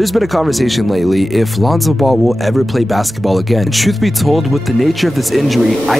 There's been a conversation lately if Lonzo Ball will ever play basketball again. And truth be told, with the nature of this injury, I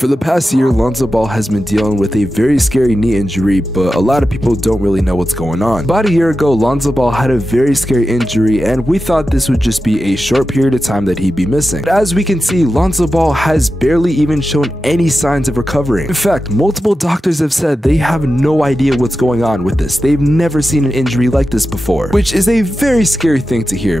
For the past year, Lonzo Ball has been dealing with a very scary knee injury, but a lot of people don't really know what's going on. About a year ago, Lonzo Ball had a very scary injury, and we thought this would just be a short period of time that he'd be missing. But as we can see, Lonzo Ball has barely even shown any signs of recovering. In fact, multiple doctors have said they have no idea what's going on with this. They've never seen an injury like this before, which is a very scary thing to hear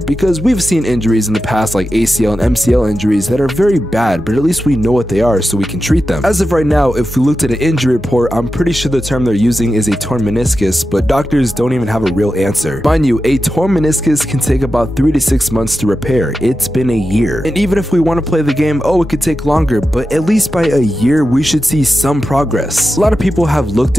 because we've seen injuries in the past like ACL and MCL injuries that are very bad, but at least we know what they are so we can treat them. As of right now, if we looked at an injury report, I'm pretty sure the term they're using is a torn meniscus, but doctors don't even have a real answer. Mind you, a torn meniscus can take about 3 to 6 months to repair. It's been a year. And even if we want to play the game, oh, it could take longer, but at least by a year, we should see some progress. A lot of people have looked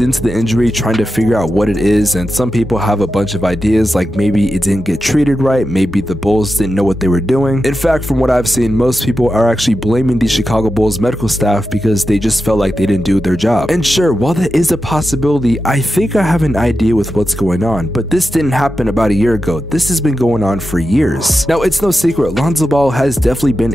into the injury trying to figure out what it is, and some people have a bunch of ideas like maybe it didn't get treated right, maybe the Bulls didn't know what they were doing. In fact, from what I've seen, most people are actually blaming the Chicago Bulls medical staff because they just felt like they didn't do their job. And sure, while that is a possibility, I think I have an idea with what's going on, but this didn't happen about a year ago. This has been going on for years. Now, it's no secret, Lonzo Ball has definitely been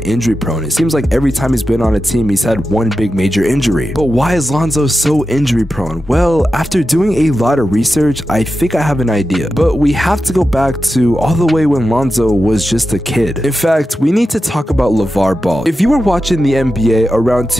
injury prone. It seems like every time he's been on a team, he's had one big major injury. But why is Lonzo so injury prone? Well, after doing a lot of research, I think I have an idea. But we have to go back to all the way when Lonzo was just a kid. In fact, we need to talk about LeVar Ball. If you were watching the NBA around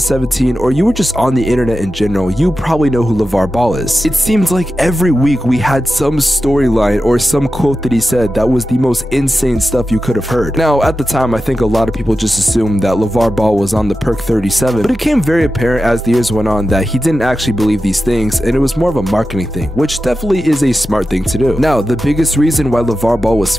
2017 or you were just on the internet in general, you probably know who LeVar Ball is. It seems like every week we had some storyline or some quote that he said that was the most insane stuff you could have heard. Now, at the time, I think a lot of people just assumed that LeVar Ball was on the perk 37, but it became very apparent as the years went on that he didn't actually believe these things and it was more of a marketing thing, which definitely is a smart thing to do. Now, the biggest reason why LeVar Ball was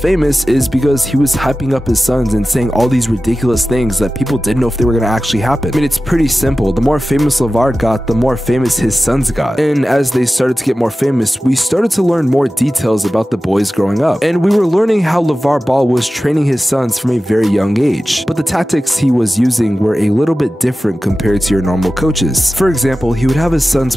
famous is because he was hyping up his sons and saying all these ridiculous things that people didn't know if they were going to actually happen. I mean, it's pretty simple. The more famous LeVar got, the more famous his sons got. And as they started to get more famous, we started to learn more details about the boys growing up. And we were learning how LeVar Ball was training his sons from a very young age. But the tactics he was using were a little bit different compared to your normal coaches. For example, he would have his sons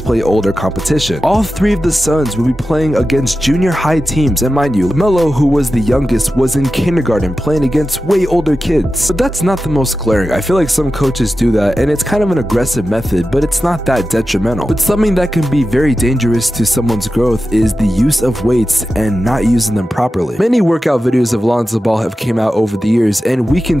play older competition. All three of the sons would be playing against junior high teams. And mind you, Melo, who was the youngest, was in kindergarten playing against way older kids. But that's not the most glaring. I feel like some coaches do that and it's kind of an aggressive method, but it's not that detrimental. But something that can be very dangerous to someone's growth is the use of weights and not using them properly. Many workout videos of Lonzo Ball have came out over the years and we can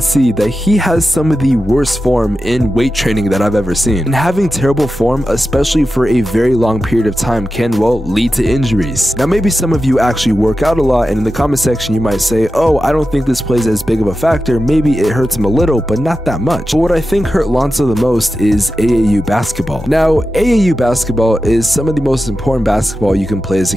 see that he has some of the worst form in weight training that I've ever seen. And having terrible form, especially for a very long period of time, can, well, lead to injuries. Now maybe some of you actually work out a lot and in the comment section you might say, oh, I don't think this plays as big of a factor, maybe it hurts him a little, but not that much. But what I think hurt Lonzo the most is AAU basketball. Now, AAU basketball is some of the most important basketball you can play as a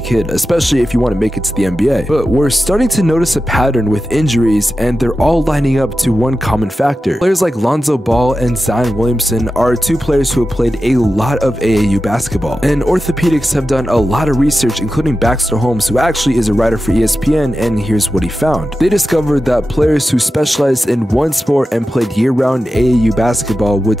kid, especially if you want to make it to the NBA. But we're starting to notice a pattern with injuries, and they're all lining up to one common factor. Players like Lonzo Ball and Zion Williamson are two players who have played a lot of AAU basketball. And orthopedics have done a lot of research, including Baxter Holmes, who actually is a writer for ESPN, and here's what he found. They discovered that players who specialized in one sport and played year-round AAU basketball would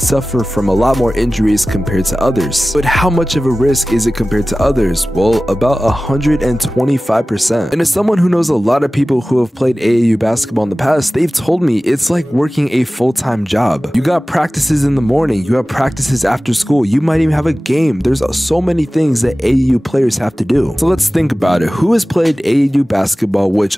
suffer from a lot more injuries compared to others. But how much of a risk is it compared to others? Well, about 125%. And as someone who knows a lot of people who have played AAU basketball in the past, they've told me it's like working a full-time job. You got practices in the morning, you have practices after school, you might even have a game. There's so many things that AAU players have to do. So let's think about it. Who has played AAU basketball, which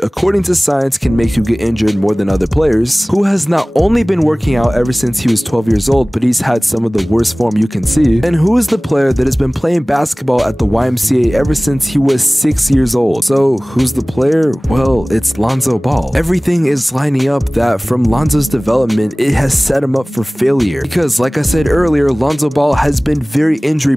according to science can make you get injured more than other players? Who has not only been working out ever since he was 12 years old, but he's had some of the worst form you can see? And who is the player that has been playing basketball at the YMCA ever since he was 6 years old? So who's the player? Well, it's Lonzo Ball. Everything is lining up that from Lonzo's development, it has set him up for failure. Because like I said earlier, Lonzo Ball has been very injury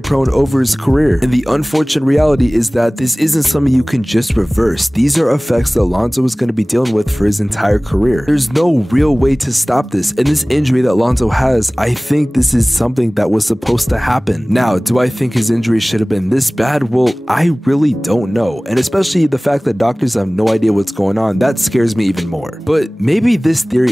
prone over his career. And the unfortunate reality is that this isn't something you can just reverse. These are effects that Lonzo is going to be dealing with for his entire career. There's no real way to stop this. And this injury that Lonzo has, I think this this is something that was supposed to happen. Now, do I think his injury should have been this bad? Well, I really don't know. And especially the fact that doctors have no idea what's going on, that scares me even more. But maybe this theory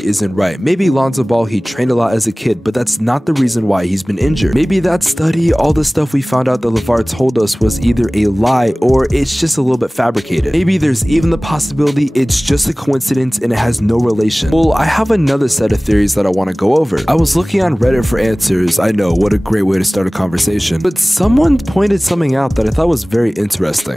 isn't right. Maybe Lonzo Ball, he trained a lot as a kid, but that's not the reason why he's been injured. Maybe that study, all the stuff we found out that LeVar told us was either a lie or it's just a little bit fabricated. Maybe there's even the possibility it's just a coincidence and it has no relation. Well, I have another set of theories that I want to go over. I was looking on Reddit for answers. I know, what a great way to start a conversation. But someone pointed something out that I thought was very interesting.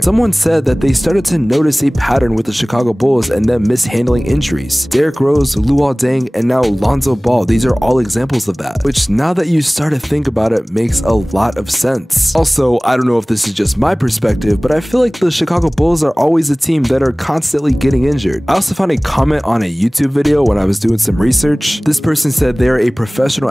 Someone said that they started to notice a pattern with the Chicago Bulls and them mishandling injuries. Derrick Rose, Luol Deng, and now Lonzo Ball, these are all examples of that. Which now that you start to think about it makes a lot of sense. Also, I don't know if this is just my perspective, but I feel like the Chicago Bulls are always a team that are constantly getting injured. I also found a comment on a YouTube video when I was doing some research. This person said they're a professional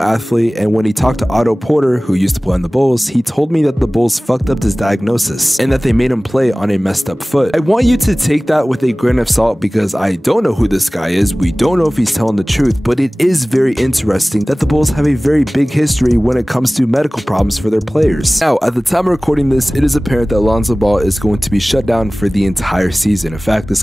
athlete and when he talked to Otto Porter, who used to play on the Bulls, he told me that the Bulls fucked up his diagnosis and that they made him play on a messed up foot. I want you to take that with a grain of salt because I don't know who this guy is. We don't know if he's telling the truth, but it is very interesting that the Bulls have a very big history when it comes to medical problems for their players. Now, at the time of recording this, it is apparent that Lonzo Ball is going to be shut down for the entire season. In fact, this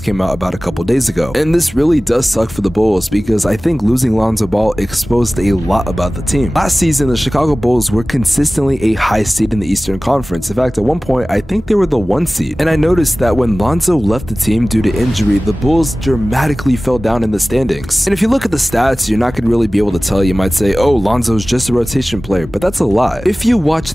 came out about a couple days ago. And this really does suck for the Bulls because I think losing Lonzo Ball exposed a lot about the team. Last season, the Chicago Bulls were consistently a high seed in the Eastern Conference. In fact, at one point, I think they were the one seed. And I noticed that when Lonzo left the team due to injury, the Bulls dramatically fell down in the standings. And if you look at the stats, you're not going to really be able to tell. You might say, oh, Lonzo's just a rotation player, but that's a lie. If you watch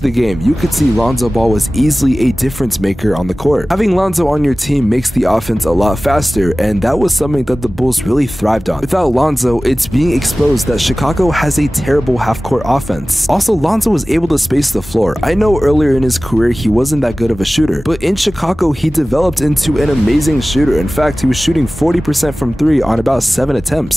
the game, you could see Lonzo Ball was easily a difference maker on the court. Having Lonzo on your team makes the offense a lot faster, and that was something that the Bulls really thrived on. Without Lonzo, it's being exposed that Chicago has a terrible half-court offense. Also, Lonzo was able to space the floor. I know earlier in his career he wasn't that good of a shooter, but in Chicago he developed into an amazing shooter. In fact, he was shooting 40% from 3 on about 7 attempts.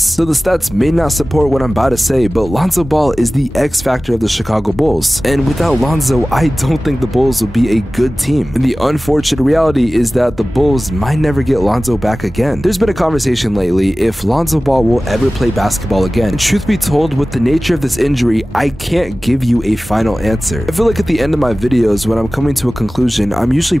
So the stats may not support what I'm about to say, but Lonzo Ball is the X factor of the Chicago Bulls. And without Lonzo, I don't think the Bulls will be a good team. And the unfortunate reality is that the Bulls might never get Lonzo back again. There's been a conversation lately if Lonzo Ball will ever play basketball again. And truth be told, with the nature of this injury, I can't give you a final answer. I feel like at the end of my videos, when I'm coming to a conclusion, I'm usually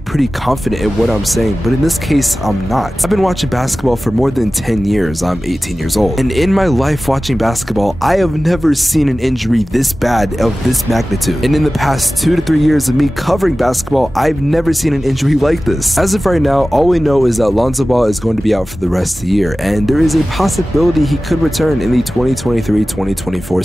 pretty confident in what I'm saying, but in this case, I'm not. I've been watching basketball for more than 10 years. I'm 18 years old. And in my life watching basketball, I have never seen an injury this bad of this magnitude. And in the past two to three years of me covering basketball, I've never seen an injury like this. As of right now, all we know is that Lonzo Ball is going to be out for the rest of the year, and there is a possibility he could return in the 2023-2024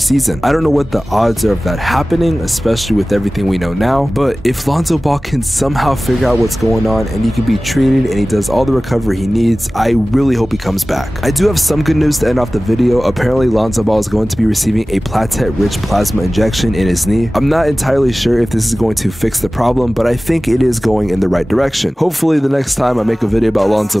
season. I don't know what the odds are of that happening, especially with everything we know now, but if Lonzo Ball can somehow figure out what's going on and he can be treated and he does all the recovery he needs, I really hope he comes back. I do have some good news to end off the video. Apparently, Lonzo Ball is going to be receiving a platelet-rich plasma injection in his knee. I'm not entirely sure if this is going to fix the problem, but I think it is going in the right direction. Hopefully, the next time I make a video about Lonzo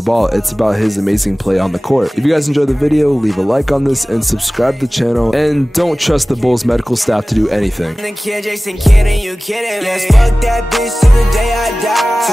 Ball, it's about his amazing play on the court. If you guys enjoyed the video, leave a like on this and subscribe to the channel. And don't trust the Bulls medical staff stop to do anything. Kid, Jason, kidding, you kidding yes, fuck that bitch till the day I die.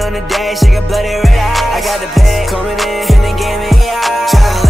on the got bloody red eyes. I got the pay coming in,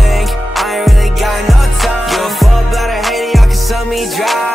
link, I ain't really got no time. Fuck about a hater, y'all can sell me dry.